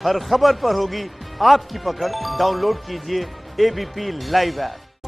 हर खबर पर होगी आपकी पकड़। डाउनलोड कीजिए एबीपी लाइव ऐप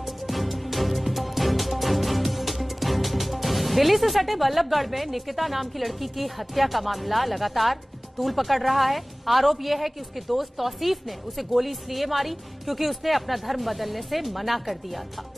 दिल्ली से सटे बल्लभगढ़ में निकिता नाम की लड़की की हत्या का मामला लगातार तूल पकड़ रहा है। आरोप यह है कि उसके दोस्त तौसीफ ने उसे गोली इसलिए मारी क्योंकि उसने अपना धर्म बदलने से मना कर दिया था।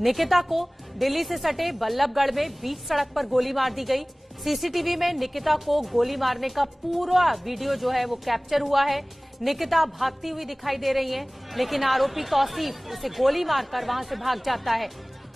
निकिता को दिल्ली से सटे बल्लभगढ़ में बीच सड़क पर गोली मार दी गई। सीसीटीवी में निकिता को गोली मारने का पूरा वीडियो जो है वो कैप्चर हुआ है। निकिता भागती हुई दिखाई दे रही है, लेकिन आरोपी तौसीफ उसे गोली मारकर वहाँ से भाग जाता है।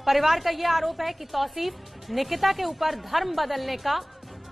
परिवार का ये आरोप है कि तौसीफ निकिता के ऊपर धर्म बदलने का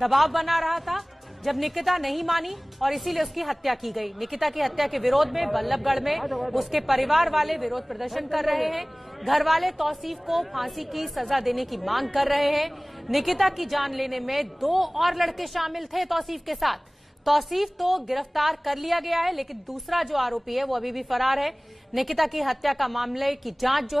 दबाव बना रहा था जब निकिता नहीं मानी और इसीलिए उसकी हत्या की गई। निकिता की हत्या के विरोध में, बल्लभगढ़ में उसके परिवार वाले विरोध प्रदर्शन कर रहे हैं। घर वाले तौसीफ को फांसी की सजा देने की मांग कर रहे हैं। निकिता की जान लेने में दो और लड़के शामिल थे तौसीफ के साथ। तौसीफ तो गिरफ़्तार कर लिया गया है, लेकिन दूसरा जो आरोपी है वो अभी भी फरार है। निकिता की हत्या का मामले की जाँच जो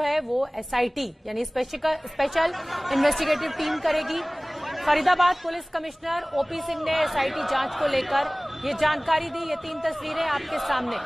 है वो एसआईटी, यानी स्पेशल इन्वेस्टिगेटिव टीम करेगी। Faridabad police commissioner OP Singh ने एसआईटी जाँच को लेकर ये जानकारी दी। ये तीन तस्वीरें आपके सामने।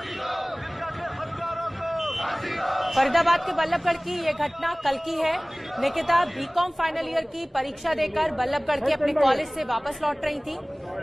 फरीदाबाद के बल्लभगढ़ की ये घटना कल की है। निकिता बीकॉम फाइनल ईयर की परीक्षा देकर बल्लभगढ़ के अपने कॉलेज से वापस लौट रही थी।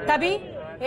तभी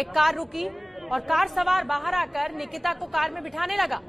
एक कार रुकी और कार सवार बाहर आकर निकिता को कार में बिठाने लगा।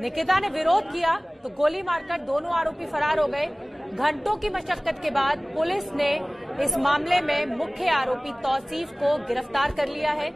निकिता ने विरोध किया तो गोली मारकर दोनों आरोपी फरार हो गए। घंटों की मशक्कत के बाद पुलिस ने इस मामले में मुख्य आरोपी तौसीफ को गिरफ़्तार कर लिया है,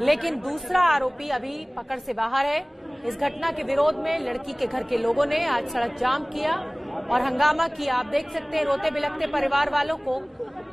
लेकिन दूसरा आरोपी अभी पकड़ से बाहर है। इस घटना के विरोध में लड़की के घर के लोगों ने आज सड़क जाम किया और हंगामा किया। आप देख सकते हैं, रोते बिलखते परिवार वालों को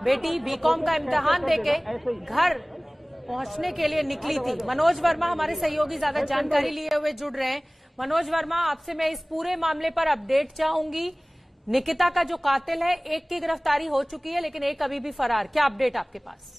बेटी बीकॉम का इम्तिहान देके घर पहुँचने के लिए निकली थी। मनोज वर्मा हमारे सहयोगी ज़्यादा जानकारी लिए हुए जुड़ रहे हैं। मनोज वर्मा, आपसे मैं इस पूरे मामले पर अपडेट चाहूँगी। निकिता का जो कातिल है, एक की गिरफ्तारी हो चुकी है, लेकिन एक अभी भी फरार। क्या अपडेट आपके पास?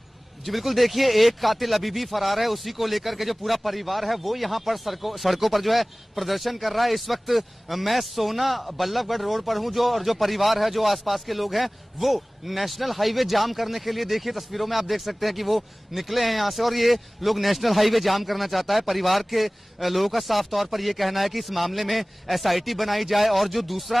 जी, बिल्कुल देखिए, एक कातिल अभी भी फरार है। उसी को लेकर के जो पूरा परिवार है, वो यहाँ पर सड़कों सड़कों पर जो है प्रदर्शन कर रहा है। इस वक्त मैं सोना बल्लभगढ़ रोड पर हूँ, जो, और जो परिवार है, जो आसपास के लोग हैं, वो नेशनल हाईवे जाम करने के लिए देखिए तस्वीरों में आप देख सकते हैं कि वो निकले हैं यहाँ से और ये लोग नेशनल हाईवे जाम करना चाहता है। परिवार के लोगों का साफ़ तौर पर यह कहना है कि इस मामले में एसआईटी बनाई जाए और जो दूसरा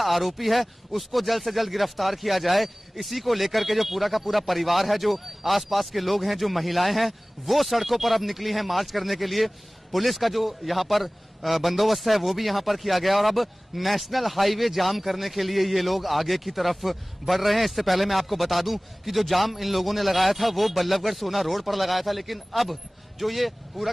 आरोपी है, उसको जल्द से जल्द गिरफ़्तार किया जाए। इसी को लेकर के जो पूरा का पूरा परिवार है, जो आसपास के लोग हैं, जो महिलाएँ हैं, वो सड़कों पर अब निकली हैं मार्च करने के लिए। पुलिस का जो यहाँ पर बंदोबस्त है वो भी यहाँ पर किया गया। और अब नेशनल हाईवे जाम करने के लिए ये लोग आगे की तरफ़ बढ़ रहे हैं। इससे पहले मैं आपको बता दूँ कि जो जाम इन लोगों ने लगाया था वो बल्लभगढ़ सोना रोड पर लगाया था। लेकिन अब जो ये पूरा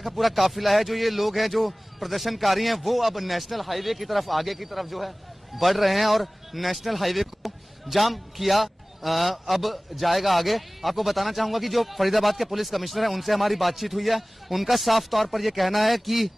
का पूरा काफिला है जो ये लोग हैं जो प्रदर्शनकारी हैं वो अब नेशनल हाईवे की तरफ़ आगे की तरफ़ जो है बढ़ रहे हैं। और नेशनल हाईवे को जाम किया आ, अब जाएगा आगे। आपको बताना चाहूँगा कि जो फरीदाबाद के पुलिस कमिश्नर हैं उनसे हमारी बातचीत हुई है। उनका साफ़ तौर पर यह कहना है कि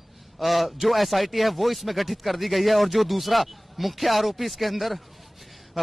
जो एसआईटी है वो इसमें गठित कर दी गई है और जो दूसरा मुख्य आरोपी इसके अंदर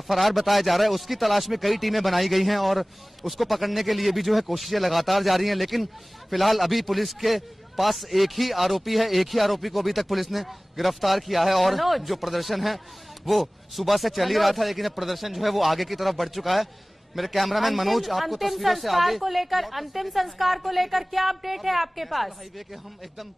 फरार बताया जा रहा है उसकी तलाश में कई टीमें बनाई गई हैं और उसको पकड़ने के लिए भी जो है कोशिशें लगातार जारी हैं लेकिन फ़िलहाल अभी पुलिस के पास एक ही आरोपी है एक ही आरोपी को अभी तक पुलिस ने गिरफ़्तार किया है और जो प्रदर्शन है वो सुबह से चल ही रहा था लेकिन अब प्रदर्शन जो है वो आगे की तरफ़ बढ़ चुका है। मेरे कैमरामैन मनोज आपको तस्वीरों से आगे को लेकर अंतिम संस्कार को लेकर क्या अपडेट है आपके पास? हाईवे के हम एकदम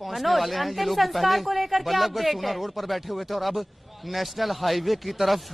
पहुँचने वाले हैं। ये लोग पहले बल्लभगढ़ सोना रोड पर बैठे हुए थे और अब नेशनल हाईवे की तरफ़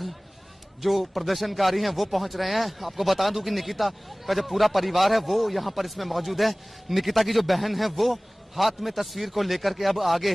जो प्रदर्शनकारी हैं वो पहुँच रहे हैं। आपको बता दूँ कि निकिता का जो पूरा परिवार है वो यहाँ पर इसमें मौजूद है। निकिता की जो बहन है वो हाथ में तस्वीर को लेकर के अब आगे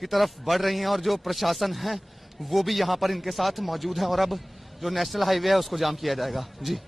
की तरफ़ बढ़ रही हैं और जो प्रशासन है वो भी यहाँ पर इनके साथ मौजूद है और अब जो नेशनल हाईवे है उसको जाम किया जाएगा। जी।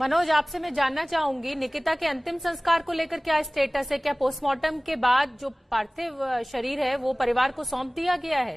मनोज, आपसे मैं जानना चाहूँगी, निकिता के अंतिम संस्कार को लेकर क्या स्टेटस है? क्या पोस्टमार्टम के बाद जो पार्थिव शरीर है, वो परिवार को सौंप दिया गया है?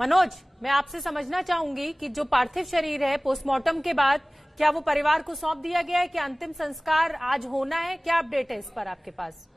मनोज, मैं आपसे समझना चाहूँगी कि जो पार्थिव शरीर है पोस्टमार्टम के बाद, क्या वो परिवार को सौंप दिया गया है? क्या अंतिम संस्कार आज होना है? क्या अपडेट है इस पर आपके पास?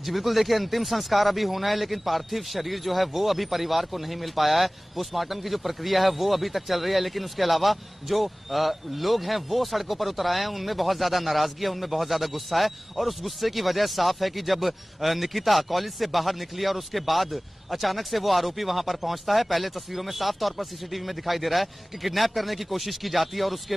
जी बिल्कुल देखिए अंतिम संस्कार अभी होना है लेकिन पार्थिव शरीर जो है वो अभी परिवार को नहीं मिल पाया है। पोस्टमार्टम की जो प्रक्रिया है वो अभी तक चल रही है लेकिन उसके अलावा जो आ, लोग हैं वो सड़कों पर उतर आए हैं। उनमें बहुत ज़्यादा नाराज़गी है उनमें बहुत ज़्यादा गुस्सा है और उस गुस्से की वजह साफ़ है कि जब निकिता कॉलेज से बाहर निकली और उसके बाद अचानक से वो आरोपी वहाँ पर पहुँचता है। पहले तस्वीरों में साफ़ तौर पर सीसीटीवी में दिखाई दे रहा है कि किडनैप करने की कोशिश की जाती है और उसके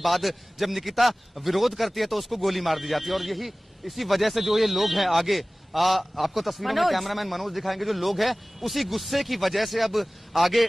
बाद जब निकिता विरोध करती है तो उसको गोली मार दी जाती है और यही इसी वजह से जो ये लोग हैं आगे आ, आपको तस्वीरों में कैमरामैन मनोज दिखाएँगे जो लोग हैं उसी गुस्से की वजह से अब आगे।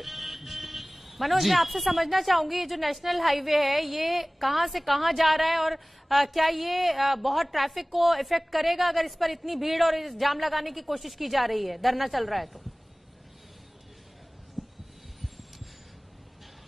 मनोज मैं आपसे समझना चाहूँगी ये जो नेशनल हाईवे है ये कहाँ से कहाँ जा रहा है और आ, क्या ये आ, बहुत ट्रैफ़िक को इफ़ेक्ट करेगा अगर इस पर इतनी भीड़ और जाम लगाने की कोशिश की जा रही है? धरना चल रहा है तो।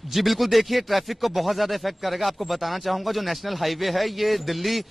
जी बिल्कुल, देखिए ट्रैफ़िक को बहुत ज़्यादा इफ़ेक्ट करेगा। आपको बताना चाहूँगा, जो नेशनल हाईवे है, ये दिल्ली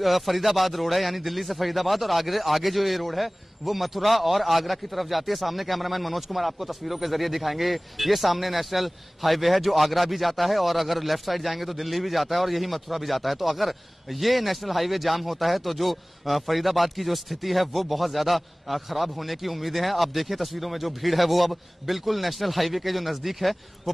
फरीदाबाद रोड है, यानी दिल्ली से फरीदाबाद और आगे आगे जो ये रोड है वो मथुरा और आगरा की तरफ़ जाती है। सामने कैमरामैन मनोज कुमार आपको तस्वीरों के ज़रिए दिखाएँगे। ये सामने नेशनल हाईवे है जो आगरा भी जाता है और अगर लेफ़्ट साइड जाएँगे तो दिल्ली भी जाता है और यही मथुरा भी जाता है। तो अगर ये नेशनल हाईवे जाम होता है तो जो फरीदाबाद की जो स्थिति है वो बहुत ज़्यादा खराब होने की उम्मीदें हैं। आप देखिए तस्वीरों में जो भीड़ है वो अब बिल्कुल नेशनल हाईवे के जो नज़दीक है वो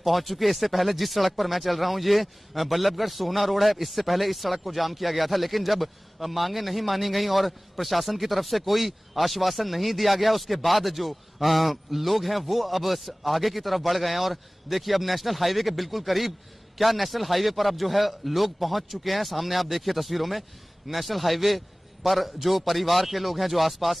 पहुँच चुकी है। इससे पहले जिस सड़क पर मैं चल रहा हूँ, ये बल्लभगढ़ सोहना रोड है। इससे पहले इस सड़क को जाम किया गया था, लेकिन जब मांगे नहीं मानी गई और प्रशासन की तरफ़ से कोई आश्वासन नहीं दिया गया उसके बाद जो अ, लोग हैं वो अब आगे की तरफ़ बढ़ गए हैं। और देखिए अब नेशनल हाईवे के बिल्कुल करीब क्या नेशनल हाईवे पर अब जो है लोग पहुँच चुके हैं? सामने आप देखिए तस्वीरों में नेशनल हाईवे पर जो परिवार के लोग हैं जो आसपास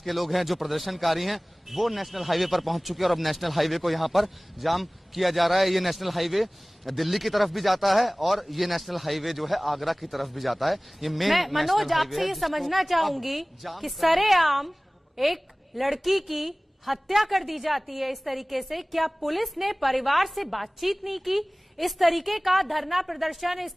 के लोग हैं जो प्रदर्शनकारी हैं वो नेशनल हाईवे पर पहुँच चुके हैं। और अब नेशनल हाईवे को यहाँ पर जाम किया जा रहा है। ये नेशनल हाईवे दिल्ली की तरफ़ भी जाता है और ये नेशनल हाईवे जो है आगरा की तरफ़ भी जाता है। ये मेन मैं मनोज आपसे ये समझना चाहूँगी कि सरेआम एक लड़की की हत्या कर दी जाती है इस तरीके से। क्या पुलिस ने परिवार से बातचीत नहीं की? इस तरीके का धरना प्रदर्शन, इस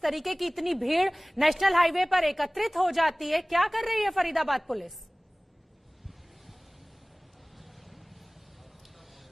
तरीके की इतनी भीड़ नेशनल हाईवे पर एकत्रित हो जाती है। क्या कर रही है फरीदाबाद पुलिस?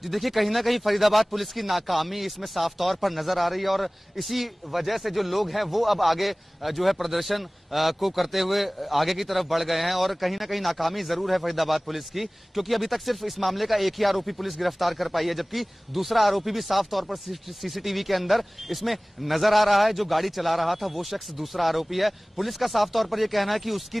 जी देखिए कहीं ना कहीं फरीदाबाद पुलिस की नाकामी इसमें साफ़ तौर पर नज़र आ रही है और इसी वजह से जो लोग हैं वो अब आगे जो है प्रदर्शन को करते हुए आगे की तरफ़ बढ़ गए हैं और कहीं ना कहीं नाकामी ज़रूर है फरीदाबाद पुलिस की क्योंकि अभी तक सिर्फ़ इस मामले का एक ही आरोपी पुलिस गिरफ़्तार कर पाई है जबकि दूसरा आरोपी भी साफ़ तौर पर सीसीटीवी के अंदर इसमें नज़र आ रहा है जो गाड़ी चला रहा था वो शख्स दूसरा आरोपी है। पुलिस का साफ़ तौर पर यह कहना है कि उसकी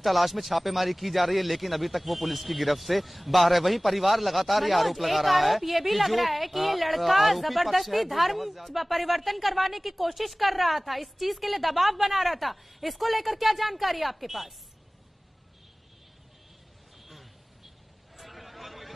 तलाश में छापेमारी की जा रही है लेकिन अभी तक वो पुलिस की गिरफ्त से बाहर है। वहीं परिवार लगातार ये आरोप लगा रहा है। भी लग रहा है कि ये लड़का ज़बरदस्ती धर्म परिवर्तन करवाने की कोशिश कर रहा था। इस चीज़ के लिए दबाव बना रहा था। इसको लेकर क्या जानकारी आपके पास?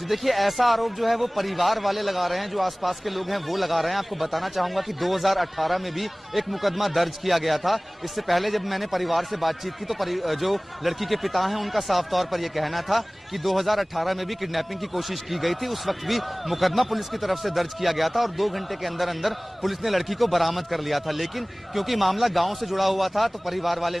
जी देखिए, ऐसा आरोप जो है वो परिवार वाले लगा रहे हैं, जो आसपास के लोग हैं, वो लगा रहे हैं। आपको बताना चाहूँगा कि 2018 में भी एक मुकदमा दर्ज किया गया था। इससे पहले जब मैंने परिवार से बातचीत की तो जो लड़की के पिता हैं, उनका साफ़ तौर पर यह कहना था कि 2018 में भी किडनैपिंग की कोशिश की गई थी। उस वक्त भी मुकदमा पुलिस की तरफ़ से दर्ज किया गया था और दो घंटे के अंदर अंदर पुलिस ने लड़की को बरामद कर लिया था। लेकिन क्योंकि मामला गाँव से जुड़ा हुआ था तो परिवार वाले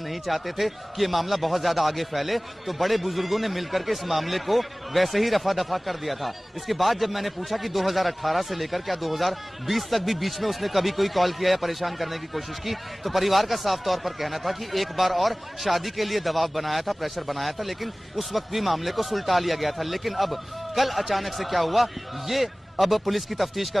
नहीं चाहते थे कि ये मामला बहुत ज़्यादा आगे फैले। तो बड़े बुज़ुर्गों ने मिलकर के इस मामले को वैसे ही रफा दफ़ा कर दिया था। इसके बाद जब मैंने पूछा कि 2018 से लेकर क्या 2020 तक भी बीच में उसने कभी कोई कॉल किया या परेशान करने की कोशिश की तो परिवार का साफ़ तौर पर कहना था कि एक बार और शादी के लिए दबाव बनाया था, प्रेशर बनाया था, लेकिन उस वक्त भी मामले को सुलटा लिया गया था। लेकिन अब कल अचानक से क्या हुआ, ये अब पुलिस की तफ्तीश का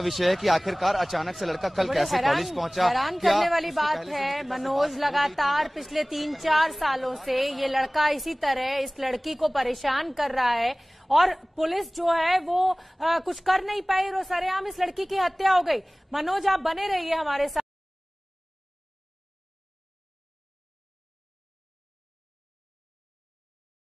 विषय है कि आखिरकार अचानक से लड़का कल कैसे कॉलेज पहुँचा? हैरान करने वाली बात है मनोज लगातार पिछले तीन चार सालों से ये लड़का इसी तरह इस लड़की को परेशान कर रहा है और पुलिस जो है वो आ, कुछ कर नहीं पाई। और सरेआम इस लड़की की हत्या हो गई। मनोज आप बने रहिए हमारे साथ।